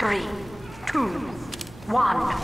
three, two, one.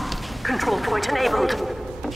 Control point enabled. We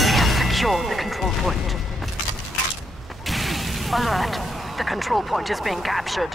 have secured the control point. Alert! The control point is being captured.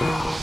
Mission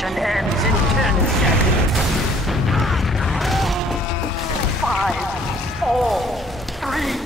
Mission ends in 10 seconds. Five, four, three,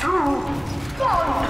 two, one.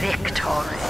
Victory.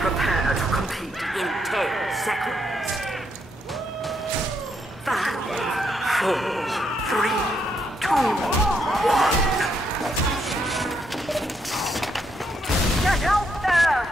Prepare to compete in 10 seconds. Five, four, three, two, one. Get out there!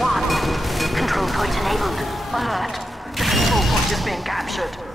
One. Control point enabled. Alert. The control point is being captured.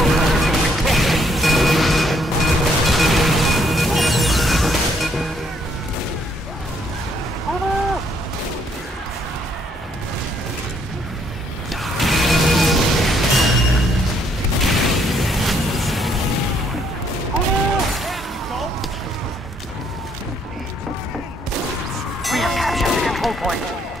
whole point.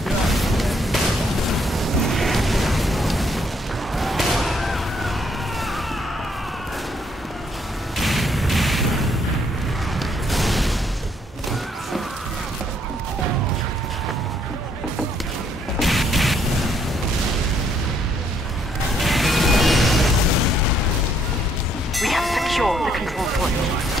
control point.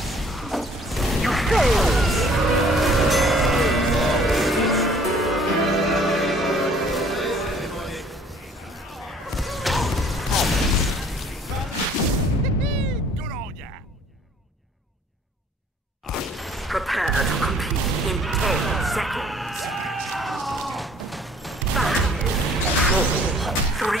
Three,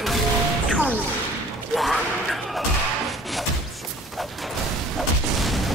two, one.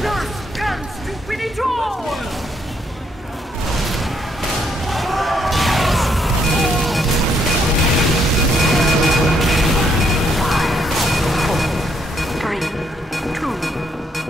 Last chance to win it all!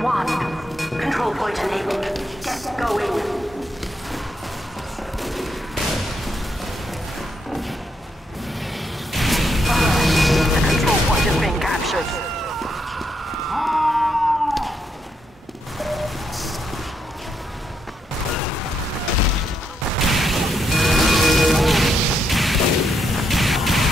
One. Control point enabled. Get going.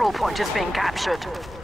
control point is being captured.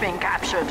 being captured.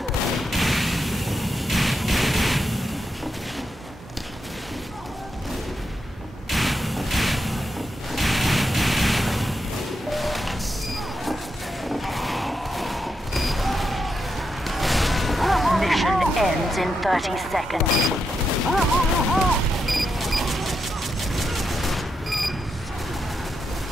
Mission ends in 30 seconds.